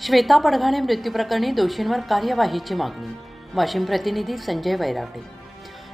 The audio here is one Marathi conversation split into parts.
श्वेता पडघाणे मृत्यूप्रकरणी दोषींवर कार्यवाहीची मागणी. वाशिम प्रतिनिधी संजय वैराटे.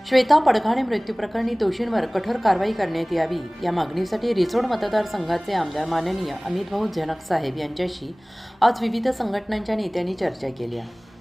श्वेता पडघाणे मृत्यूप्रकरणी दोषींवर कठोर कारवाई करण्यात यावी या मागणीसाठी रिसोड मतदारसंघाचे आमदार माननीय अमित भाऊ जनक साहेब यांच्याशी आज विविध संघटनांच्या नेत्यांनी चर्चा केली आहे.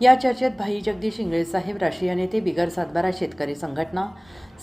या चर्चेत भाई जगदीश इंगळे साहेब राष्ट्रीय नेते बिगर सातबारा शेतकरी संघटना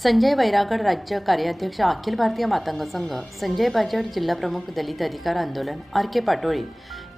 संजय वैरागड राज्य कार्याध्यक्ष अखिल भारतीय मातंग संघ संजय बाजट जिल्हाप्रमुख दलित अधिकार आंदोलन आर के पाटोळे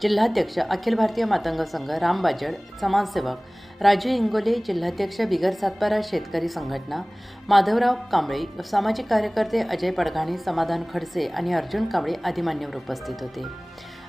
जिल्हाध्यक्ष अखिल भारतीय मातंग संघ राम बाजड समाजसेवक राजू इंगोले जिल्हाध्यक्ष बिगर सातबारा शेतकरी संघटना माधवराव कांबळे सामाजिक कार्यकर्ते अजय पडघाणे समाधान खडसे आणि अर्जुन कांबळे आदी मान्यवर उपस्थित होते.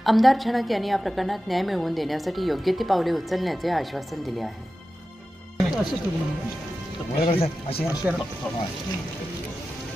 आमदार झणक यांनी या प्रकरणात न्याय मिळवून देण्यासाठी योग्य ती पावले उचलण्याचे आश्वासन दिले आहे.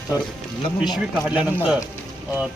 तर पिशवी काढल्यानंतर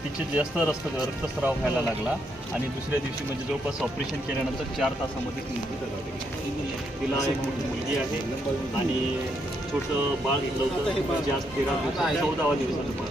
तिचे जास्त रस्त रक्तस्राव व्हायला लागला आणि दुसऱ्या दिवशी म्हणजे जवळपास ऑपरेशन केल्यानंतर चार तासामध्ये ती मुलगी जगली तिला एक मोठी मुलगी आहे आणि छोटं बाळ घेतलं होतं. म्हणजे जास्त तेरा दिवस चौदावा दिवसाचं बाळ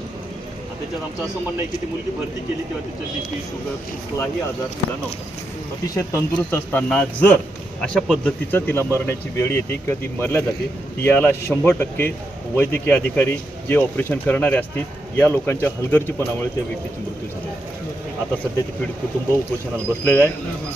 त्याच्यात आमचं असं म्हणणं आहे की ती मुलगी भरती केली तेव्हा तिच्या बी पी शुगर कुठलाही आजार तिला नव्हता. अतिशय तंदुरुस्त असताना जर अशा पद्धतीचं तिला मरण्याची वेळ येते किंवा ती मरल्या जाते याला शंभर टक्के वैद्यकीय अधिकारी जे ऑपरेशन करणारे असतील या लोकांच्या हलगर्जीपणामुळे त्या व्यक्तीची मृत्यू झाली. आता सध्या ते पीडित कुटुंब उपोषणाला बसलेलं आहे.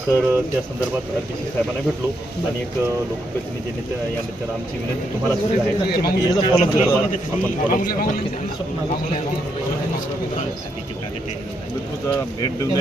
तर त्या संदर्भात आरबीसी साहेबांना भेटलो आणि एक लोकप्रतिनिधी नेते या नेत्याला आमची विनंती तुम्हाला सुद्धा आहे भेट देऊन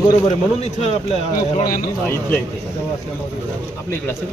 बरोबर आहे. म्हणून इथं आपल्या हा, इथल्या इथे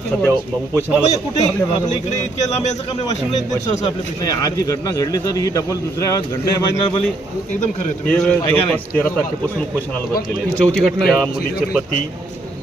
सध्या उपोषणाला कुठे आपल्या इकडे इतक्या लांब याचं काम नाही. वाशिमला येत नाही सहसा आपल्या नाही आधी घटना घडली तर ही डबल दुसऱ्या वेळेस घडली पाहिजे बली एकदम खरं हे. जवळपास तेरा तारखेपासून उपोषणाला बसलेले आहेत. चौथी घटना त्या मुलीचे पती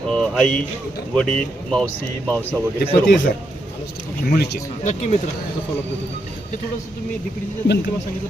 अ, आई वडील मावशी मावसा वगैरे सर्व. नक्की मित्र फॉलोअप देतो हे थोडंसं तुम्ही सांगितलं